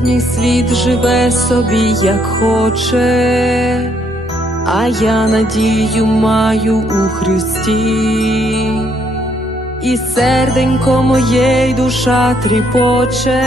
сьогодні світ живе собі як хоче, а я надію маю у Христі, і серденько моє душа тріпоче,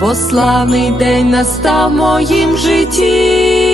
бо славний день настав в моїм житті.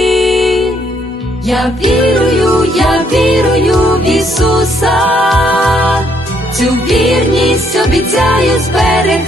Я вірую, я вірую в Ісуса, цю вірність обіцяю зберегти,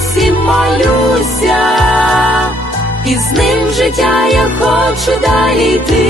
довіряюсь і молюся, і з ним життя я хочу далі йти.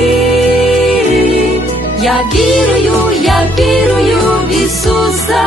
Я вірую, я вірую в Ісуса,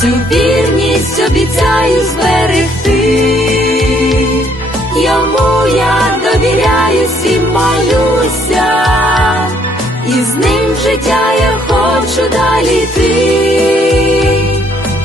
цю вірність обіцяю зберегти. Йому я довіряюсь і молюся, і з ним життя я хочу далі йти,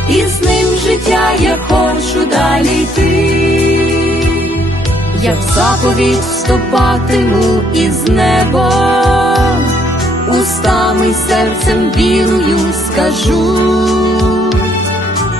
і з ним життя заповідь вступатиму із небом, устами й серцем вірую скажу.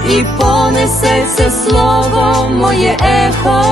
І понесеться слово моє ехо,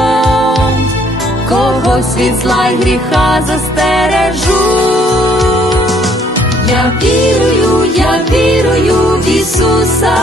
когось від зла й гріха застережу. Я вірую, я вірую в Ісуса,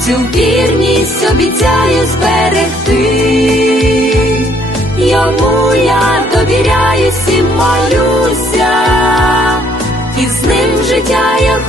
цю вірність обіцяю зберегти,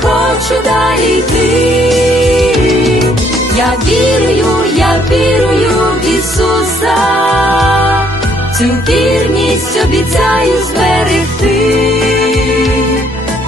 хочу далі йти. Я вірую, я вірую в Ісуса, цю вірність обіцяю зберегти,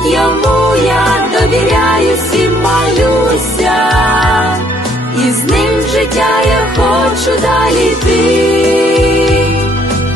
йому я довіряюсь і молюся, і з ним життя я хочу далі йти,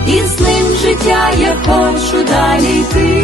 і з ним життя я хочу далі йти.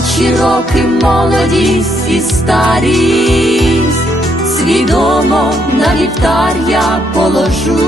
Юначі роки, молодість і старість, свідомо на вівтар я положу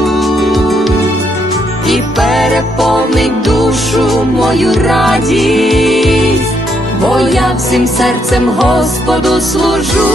і переповнить душу мою радість, бо я всім серцем Господу служу.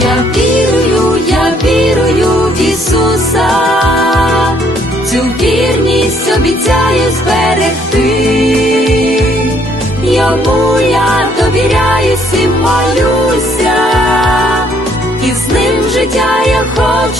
Я вірую,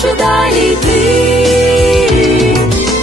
хочу далі йти.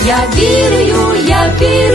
Я вірую, я вірую в Ісуса,